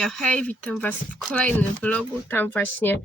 Hejo, hej, witam Was w kolejnym vlogu. Tam właśnie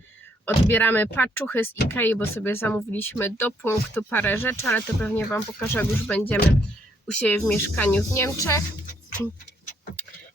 odbieramy paczuchy z Ikei, bo sobie zamówiliśmy do punktu parę rzeczy, ale to pewnie Wam pokażę, jak już będziemy u siebie w mieszkaniu w Niemczech.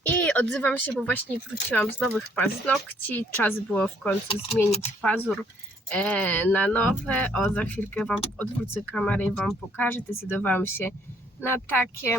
I odzywam się, bo właśnie wróciłam z nowych paznokci. Czas było w końcu zmienić pazur e, na nowe. O, za chwilkę Wam odwrócę kamerę i Wam pokażę. Decydowałam się na takie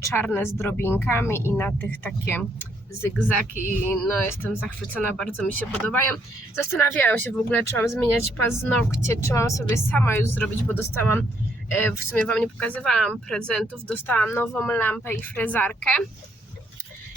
czarne z drobinkami i na tych takie zygzaki i no jestem zachwycona, bardzo mi się podobają. Zastanawiałam się w ogóle, czy mam zmieniać paznokcie, czy mam sobie sama już zrobić, bo dostałam, e, w sumie Wam nie pokazywałam prezentów, dostałam nową lampę i frezarkę.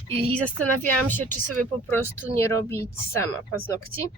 I zastanawiałam się, czy sobie po prostu nie robić sama paznokci.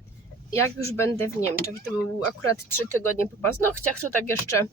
Jak już będę w Niemczech, to był akurat 3 tygodnie po paznokciach, to tak jeszcze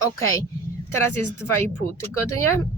okej. Teraz jest 2,5 tygodnia, mm,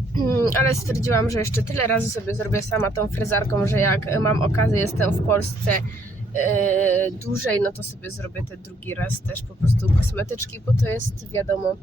ale stwierdziłam, że jeszcze tyle razy sobie zrobię sama tą fryzarką, że jak mam okazję, jestem w Polsce e, dłużej, no to sobie zrobię ten drugi raz też po prostu kosmetyczki, bo to jest wiadomo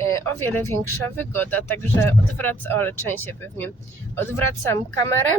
e, o wiele większa wygoda, także odwracam, ale częściej pewnie odwracam kamerę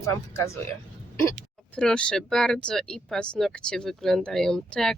i Wam pokazuję. Proszę bardzo i paznokcie wyglądają tak.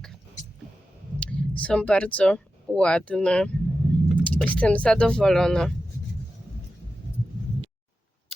Są bardzo ładne. Jestem zadowolona.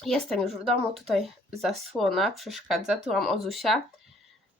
Jestem już w domu, tutaj zasłona przeszkadza, tu mam Ozusia.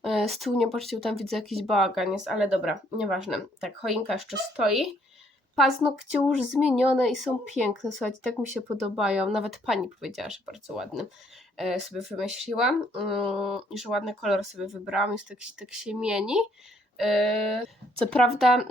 E, Z tyłu nie patrzcie, tam widzę jakiś bałagan jest, ale dobra, nieważne. Tak, choinka jeszcze stoi. Paznokcie już zmienione i są piękne, słuchajcie, tak mi się podobają. Nawet pani powiedziała, że bardzo ładny e, sobie wymyśliłam. Mm, że ładny kolor sobie wybrałam, jest tak, tak się mieni. E, Co prawda...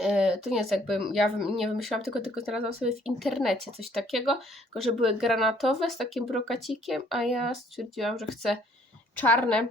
e, to nie jest jakby, ja nie wymyśliłam tylko, tylko znalazłam sobie w internecie coś takiego, tylko że były granatowe z takim brokacikiem, a ja stwierdziłam, że chcę czarne,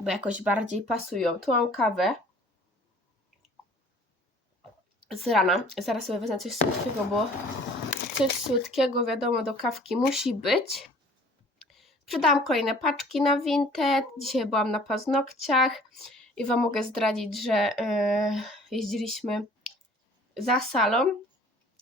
bo jakoś bardziej pasują. Tu mam kawę z rana. Zaraz sobie wezmę coś słodkiego, bo coś słodkiego wiadomo do kawki musi być. Przydałam kolejne paczki na Vinted. Dzisiaj byłam na paznokciach i Wam mogę zdradzić, że e, jeździliśmy za salą.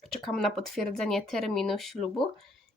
Czekam na potwierdzenie terminu ślubu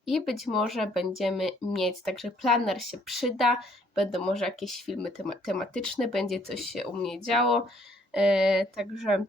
i być może będziemy mieć. Także planer się przyda. Będą może jakieś filmy tema- tematyczne, będzie coś się u mnie działo. E, także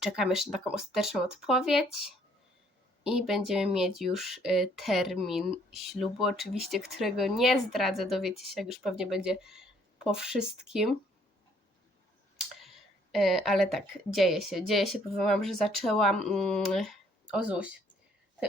czekam jeszcze na taką ostateczną odpowiedź. I będziemy mieć już y, termin ślubu, oczywiście, którego nie zdradzę, dowiecie się, jak już pewnie będzie po wszystkim. E, Ale tak, dzieje się, dzieje się, powiem że zaczęłam mm, Ozuś.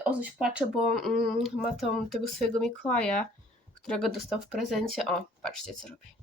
Ozuś płacze, bo mm, ma tą, tego swojego Mikołaja, którego dostał w prezencie. O, patrzcie co robi.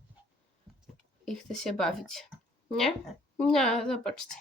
I chce się bawić. Nie? Nie, zobaczcie.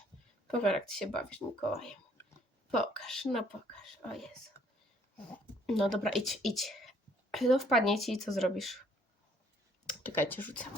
Pokaż jak ty się bawisz Mikołajem. Pokaż, no pokaż. O Jezu. No dobra, idź, idź. No wpadnie ci i co zrobisz? Czekajcie, rzucam.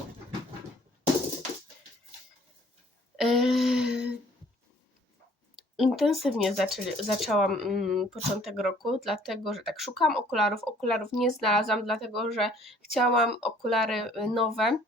Intensywnie zaczęli, zaczęłam mm, początek roku, dlatego że tak szukałam okularów. Okularów nie znalazłam, dlatego że chciałam okulary y, nowe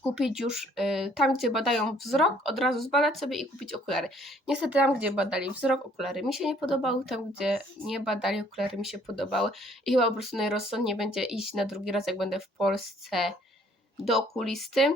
kupić już y, tam, gdzie badają wzrok, od razu zbadać sobie i kupić okulary. Niestety tam, gdzie badali wzrok, okulary mi się nie podobały, tam, gdzie nie badali, okulary mi się podobały i chyba po prostu najrozsądniej będzie iść na drugi raz, jak będę w Polsce do okulisty.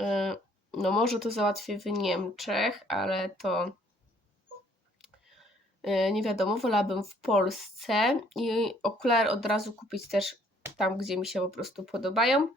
Y, No może to załatwię w Niemczech, ale to y, nie wiadomo, wolałabym w Polsce i okulary od razu kupić też tam, gdzie mi się po prostu podobają,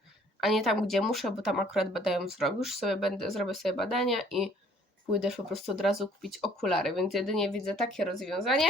a nie tam, gdzie muszę, bo tam akurat badają wzrok. Już sobie będę, zrobię sobie badania i pójdę po prostu od razu kupić okulary, więc jedynie widzę takie rozwiązanie.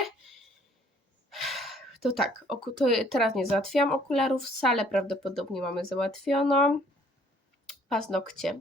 To tak, to teraz nie załatwiłam okularów, salę prawdopodobnie mamy załatwioną. Paznokcie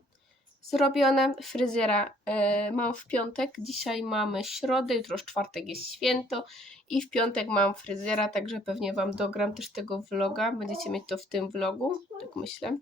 zrobione, fryzjera e, mam w piątek, dzisiaj mamy środę, jutro czwartek jest święto i w piątek mam fryzjera, także pewnie Wam dogram też tego vloga, będziecie mieć to w tym vlogu, tak myślę.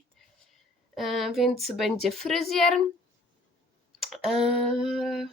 E, więc będzie fryzjer. E,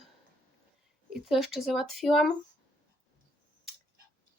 I co jeszcze załatwiłam?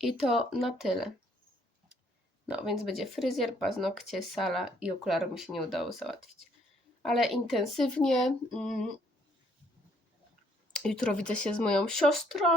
I to na tyle. No, więc będzie fryzjer, paznokcie, sala i okularów mi się nie udało załatwić. Ale intensywnie. mm, Jutro widzę się z moją siostrą.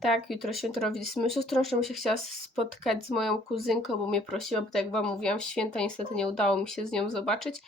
Tak, jutro święto rodziców. Siostrą bym się chciała spotkać z moją kuzynką, bo mnie prosiła, bo tak jak Wam mówiłam, w święta niestety nie udało mi się z nią zobaczyć,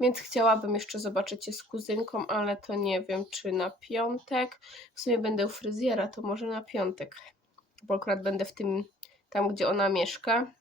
więc chciałabym jeszcze zobaczyć się z kuzynką, ale to nie wiem, czy na piątek. W sumie będę u fryzjera, to może na piątek, bo akurat będę w tym, tam gdzie ona mieszka.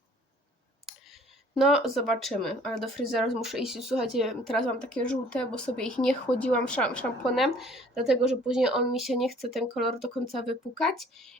No, zobaczymy, ale do fryzjera muszę iść. Słuchajcie, teraz mam takie żółte, bo sobie ich nie chłodziłam szam szamponem, dlatego że później on mi się nie chce ten kolor do końca wypukać.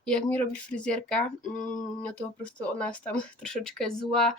I jak mi robi fryzjerka, mm, no to po prostu ona jest tam troszeczkę zła,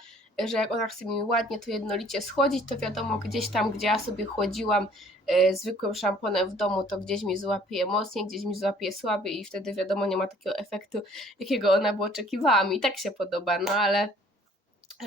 że jak ona chce mi ładnie to jednolicie schłodzić, to wiadomo, gdzieś tam, gdzie ja sobie chłodziłam e, zwykłym szamponem w domu, to gdzieś mi złapie mocniej, gdzieś mi złapie słabiej i wtedy wiadomo, nie ma takiego efektu, jakiego ona by oczekiwała. Mi tak się podoba, no ale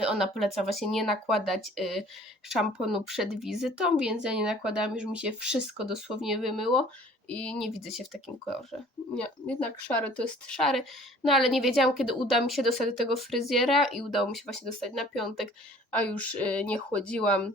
ona poleca właśnie nie nakładać y, szamponu przed wizytą, więc ja nie nakładałam, już mi się wszystko dosłownie wymyło i nie widzę się w takim kolorze. Nie, jednak szary to jest szary, no ale nie wiedziałam, kiedy uda mi się dostać do tego fryzjera i udało mi się właśnie dostać na piątek, a już y, nie chłodziłam.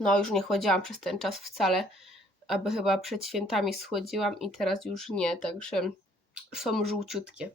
No, już nie chłodziłam przez ten czas wcale, aby chyba przed świętami schłodziłam i teraz już nie, także są żółciutkie.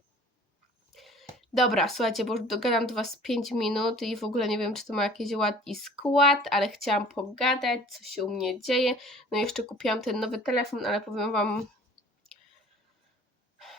Dobra, słuchajcie, bo już dogadam do Was 5 minut i w ogóle nie wiem, czy to ma jakiś ład skład, ale chciałam pogadać, co się u mnie dzieje. No i jeszcze kupiłam ten nowy telefon, ale powiem Wam,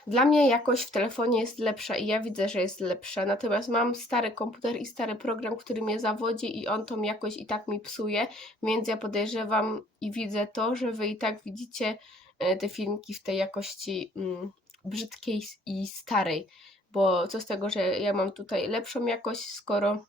dla mnie jakość w telefonie jest lepsza i ja widzę, że jest lepsza. Natomiast mam stary komputer i stary program, który mnie zawodzi i on tą jakość i tak mi psuje, więc ja podejrzewam i widzę to, że Wy i tak widzicie e, te filmiki w tej jakości mm, brzydkiej i starej bo co z tego, że ja mam tutaj lepszą jakość, skoro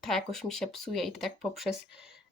ta jakość mi się psuje i tak poprzez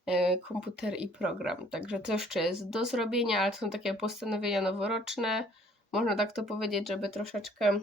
e, komputer i program. Także to jeszcze jest do zrobienia, ale to są takie postanowienia noworoczne, można tak to powiedzieć, żeby troszeczkę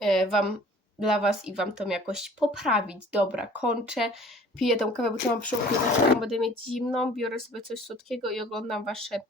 e, Wam, dla Was i Wam tą jakość poprawić. Dobra, kończę, piję tą kawę, bo to mam przygotować, będę mieć zimną, biorę sobie coś słodkiego i oglądam Wasze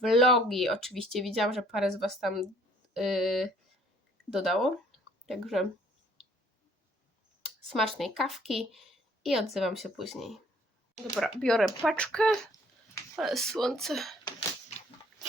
vlogi. Oczywiście widziałam, że parę z Was tam yy, dodało. Także smacznej kawki i odzywam się później. Dobra, biorę paczkę, ale słońce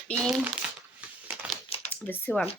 i wysyłam.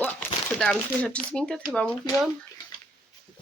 O, sprzedałam dwie rzeczy z Vinted, chyba mówiłam.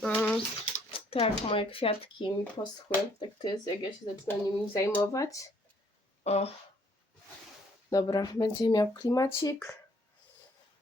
Mm, tak, moje kwiatki mi poschły. Tak to jest, jak ja się zaczynam nimi zajmować. O, dobra, będzie miał klimacik.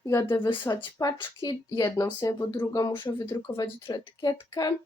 Jadę wysłać paczki, jedną sobie, bo drugą muszę wydrukować jutro etykietkę.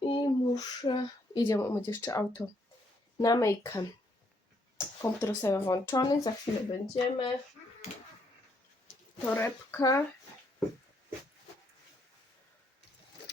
I muszę. Jedziemy umyć jeszcze auto na myjkę. Komputer sobie włączony, za chwilę będziemy. Torebka.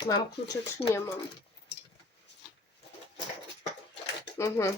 Mam klucze czy nie mam? Mhm.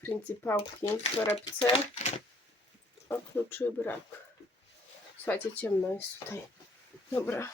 Pryncypałki w torebce. A kluczy brak. Słuchajcie, ciemno jest tutaj. Dobra.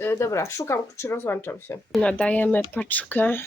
E, dobra, szukam kluczy, rozłączam się. Nadajemy paczkę.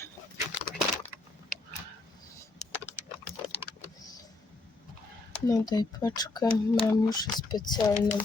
Nadaj paczkę. Mam już specjalną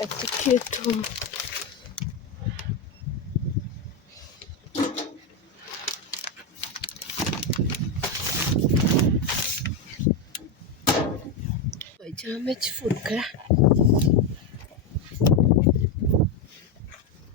etykietą. Będziemy czwórkę.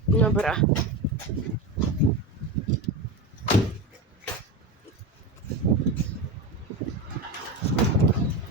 Dobra.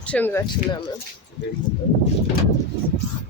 Czym zaczynamy?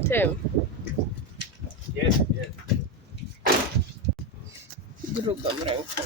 Tym. Drugą ręką.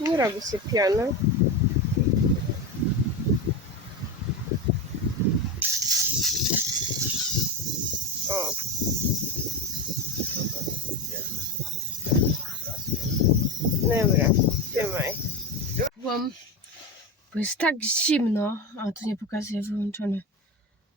Nie robi się piana. O. Dobra, trzymaj. Byłam, jest tak zimno, a tu nie pokazuje wyłączone,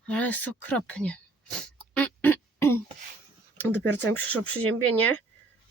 ale jest okropnie. Dopiero co mi przyszło przeziębienie,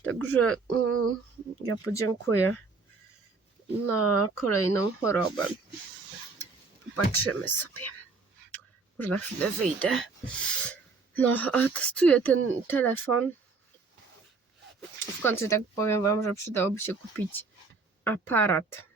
także mm, ja podziękuję na kolejną chorobę. Popatrzymy sobie. Może na chwilę wyjdę. No, a testuję ten telefon. W końcu tak powiem wam, że przydałoby się kupić aparat.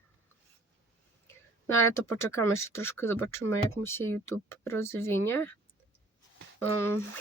No ale to poczekamy jeszcze troszkę, zobaczymy jak mi się YouTube rozwinie. Um,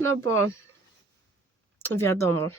no bo wiadomo,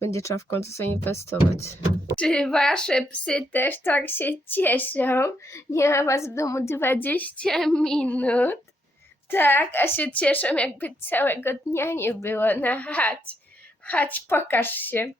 będzie trzeba w końcu zainwestować. Czy wasze psy też tak się cieszą? Nie ma was w domu 20 minut. Tak, a się cieszą jakby całego dnia nie było. No chodź, chodź, pokaż się.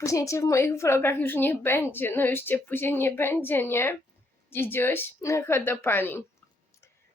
Później cię w moich vlogach już nie będzie. No już cię później nie będzie, nie? Dzidziuś? No chodź do pani.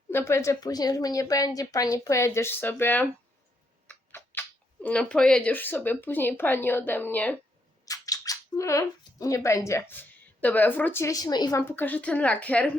No powiedz, że później już mnie nie będzie, pani pojedziesz sobie. No pojedziesz sobie później pani ode mnie. No, nie będzie. Dobra, wróciliśmy i wam pokażę ten lakier.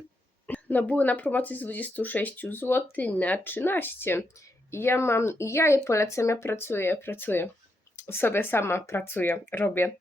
No był na promocji z 26 zł na 13. I ja mam, ja je polecam, ja pracuję, pracuję. Sobie sama pracuję, robię.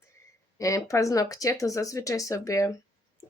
E, Paznokcie to zazwyczaj sobie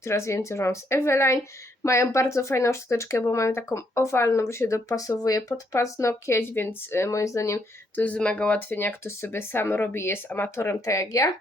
coraz więcej mam z Eveline. Mają bardzo fajną szczoteczkę, bo mają taką owalną, że się dopasowuje pod paznokieć, więc e, moim zdaniem to jest mega ułatwienie, jak ktoś sobie sam robi jest amatorem, tak jak ja.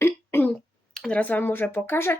Zaraz Wam może pokażę.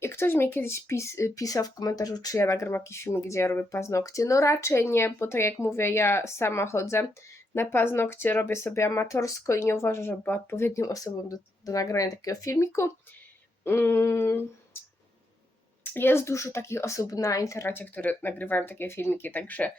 I ktoś mi kiedyś pis, pisał w komentarzu, czy ja nagram jakiś film, gdzie ja robię paznokcie. No raczej nie, bo tak jak mówię, ja sama chodzę na paznokcie, robię sobie amatorsko i nie uważam, że była odpowiednią osobą do, do nagrania takiego filmiku. Mm. Jest dużo takich osób na internecie, które nagrywają takie filmiki, także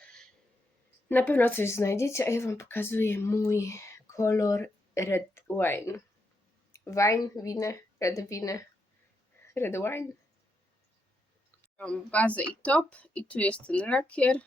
na pewno coś znajdziecie, a ja Wam pokazuję mój kolor red wine. Wine, wine, red wine, red wine. Mam bazę i top i tu jest ten lakier.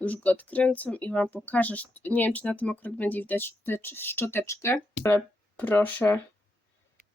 Już go odkręcam i Wam pokażę. Nie wiem, czy na tym akurat będzie widać szczoteczkę, ale proszę.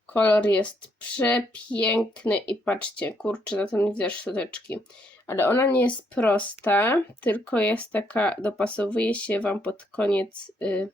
Kolor jest przepiękny i patrzcie, kurczę, na tym nie widać szczoteczki. Ale ona nie jest prosta, tylko jest taka, dopasowuje się Wam pod koniec y,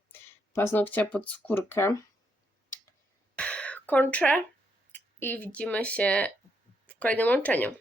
paznokcia pod skórkę. Kończę i widzimy się w kolejnym łączeniu.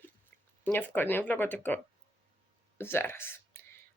Nie w kolejnym vlogu, tylko zaraz.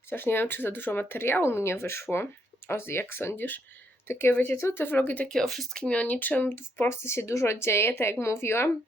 Chociaż nie wiem, czy za dużo materiału mi nie wyszło. Ozzy, jak sądzisz? Takie, wiecie co, te vlogi takie o wszystkim i o niczym. W Polsce się dużo dzieje, tak jak mówiłam.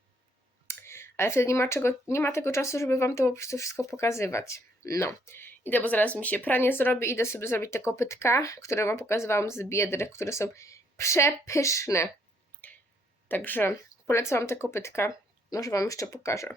Ale wtedy nie ma, czego, nie ma tego czasu, żeby wam to po prostu wszystko pokazywać. No. Idę, bo zaraz mi się pranie zrobi. Idę sobie zrobić te kopytka, które wam pokazywałam z biedry, które są przepyszne. Także polecam te kopytka. Może wam jeszcze pokażę.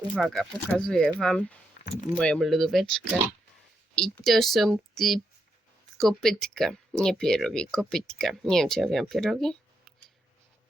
Uwaga, pokazuję wam moją lodóweczkę. I to są ty kopytka, nie pierogi, kopytka. Nie wiem, czy ja wiem pierogi.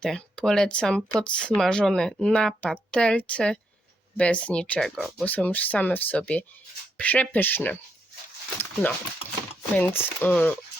Te polecam podsmażone na patelce bez niczego, bo są już same w sobie przepyszne. No, więc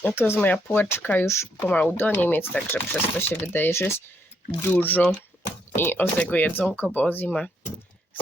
mm, to jest moja półeczka już pomału do Niemiec, także przez to się wydaje, że jest dużo i Ozego jedzonko, bo Ozzy ma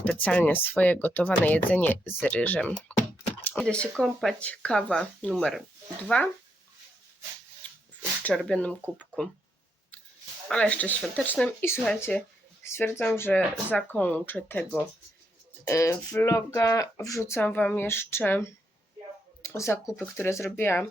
specjalnie swoje gotowane jedzenie z ryżem. Idę się kąpać, kawa numer dwa w czerwonym kubku, ale jeszcze świątecznym. I słuchajcie, stwierdzam, że zakończę tego y, vloga. Wrzucam Wam jeszcze zakupy, które zrobiłam.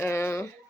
y,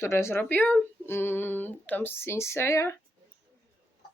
które zrobiłam mm, tam z Sinseya.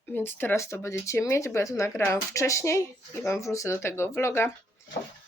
Więc teraz to będziecie mieć, bo ja to nagrałam wcześniej i Wam wrzucę do tego vloga.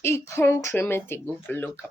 I kończymy tego vloga.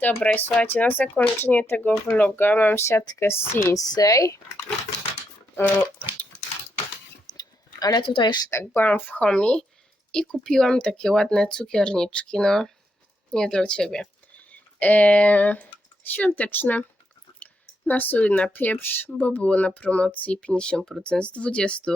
Dobra, i słuchajcie, na zakończenie tego vloga mam siatkę Sinsei. Ale tutaj jeszcze tak byłam w Homi i kupiłam takie ładne cukierniczki, no nie dla Ciebie. Eee, świąteczne. Na sól, na pieprz, bo było na promocji 50% z 20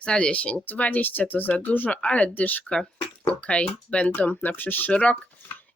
za 10. 20 to za dużo, ale dyszka ok, będą na przyszły rok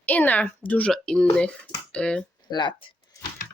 i na dużo innych y, lat.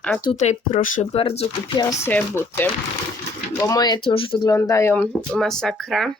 A tutaj proszę bardzo, kupiłam sobie buty, bo moje to już wyglądają masakra.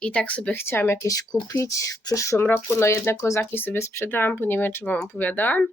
I tak sobie chciałam jakieś kupić w przyszłym roku. No jedne kozaki sobie sprzedałam, bo nie wiem, czy wam opowiadałam.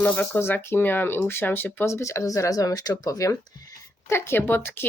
Nowe kozaki miałam i musiałam się pozbyć, a to zaraz wam jeszcze opowiem. Takie botki.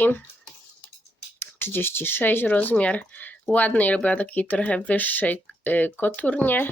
36 rozmiar. Ładny i robiła takiej trochę wyższej y, koturnie.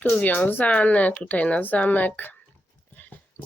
Tu wiązane, tutaj na zamek.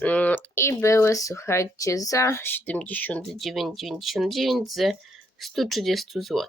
Mm, I były, słuchajcie, za 79,99 z 130 zł.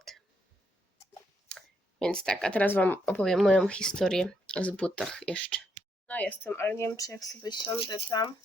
Więc tak, a teraz Wam opowiem moją historię z butach jeszcze. No jestem, ale nie wiem, czy jak sobie siądę tam,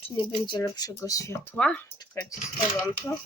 czy nie będzie lepszego światła. Czekajcie, schowam to.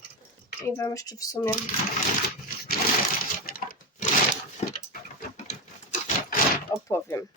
I Wam jeszcze w sumie opowiem.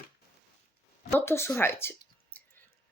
No to słuchajcie.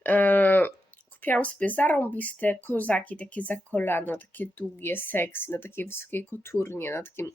Eee, kupiłam sobie zarąbiste kozaki, takie za kolano, takie długie, sexy, na takiej wysokiej koturnie, na takim,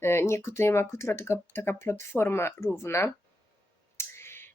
e, nie kotura, tylko taka platforma równa.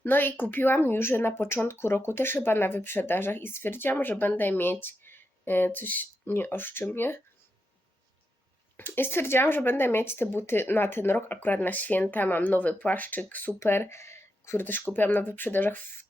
No i kupiłam już na początku roku, też chyba na wyprzedażach i stwierdziłam, że będę mieć e, coś, nie oszczy mnie. I stwierdziłam, że będę mieć te buty na ten rok, akurat na święta. Mam nowy płaszczyk, super, który też kupiłam na wyprzedażach w,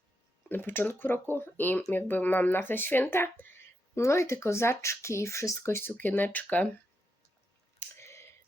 na początku roku i jakby mam na te święta. No i te kozaczki i wszystko, i sukieneczka.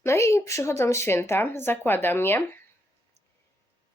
No i przychodzą święta, zakładam je.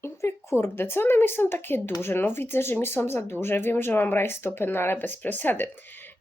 I mówię, kurde, co one mi są takie duże? No widzę, że mi są za duże. Wiem, że mam rajstopy, no ale bez przesady.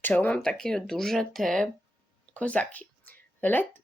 Czemu mam takie duże te kozaki?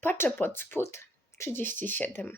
Patrzę pod spód 37.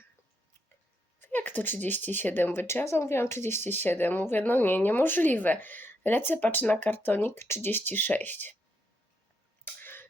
Jak to 37? Mówię, czy ja zamówiłam 37? Mówię, no nie, niemożliwe. Lecę, patrzę na kartonik 36.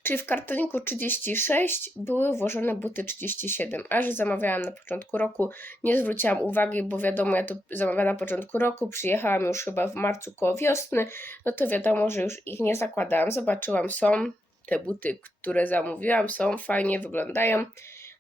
Czyli w kartoniku 36 były włożone buty 37, a że zamawiałam na początku roku, nie zwróciłam uwagi, bo wiadomo, ja to zamawiałam na początku roku, przyjechałam już chyba w marcu koło wiosny, no to wiadomo, że już ich nie zakładałam. Zobaczyłam, są te buty, które zamówiłam, są fajnie, wyglądają.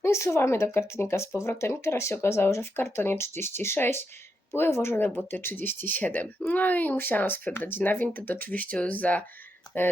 No i schowałam je do kartonika z powrotem i teraz się okazało, że w kartonie 36 były włożone buty 37. No i musiałam sprzedać na Vinted, oczywiście za,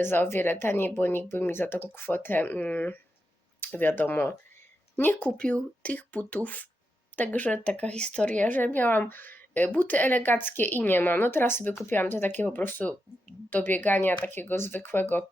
za o wiele taniej, bo nikt by mi za tą kwotę, mm, wiadomo, nie kupił tych butów. Także taka historia, że miałam e, buty elegackie i nie ma. No teraz sobie kupiłam te takie po prostu do biegania, takiego zwykłego,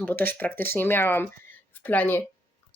bo też praktycznie miałam w planie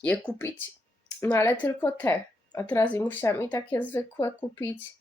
je kupić. No ale tylko te. A teraz i musiałam i takie zwykłe kupić,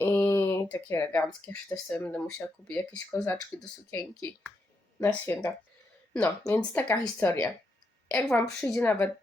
i takie eleganckie. Jeszcze też sobie będę musiała kupić jakieś kozaczki do sukienki na święta. No, więc taka historia. Jak Wam przyjdzie nawet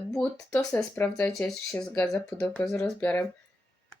but, to sobie sprawdzajcie, czy się zgadza pudełko z rozbiorem,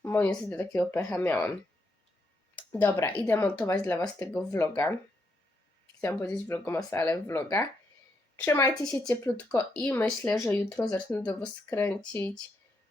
bo niestety takiego pecha miałam. Dobra, idę montować dla Was tego vloga. Chciałam powiedzieć vlogomasa, ale vloga. Trzymajcie się cieplutko i myślę, że jutro zacznę do Was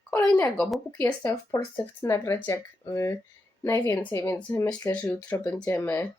kolejnego, bo póki jestem w Polsce chcę nagrać jak y, najwięcej, więc myślę, że jutro będziemy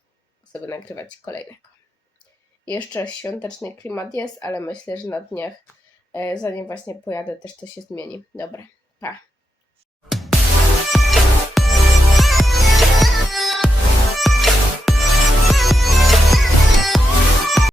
sobie nagrywać kolejnego. Jeszcze świąteczny klimat jest, ale myślę, że na dniach, e, zanim właśnie pojadę, też to się zmieni. Dobra, pa.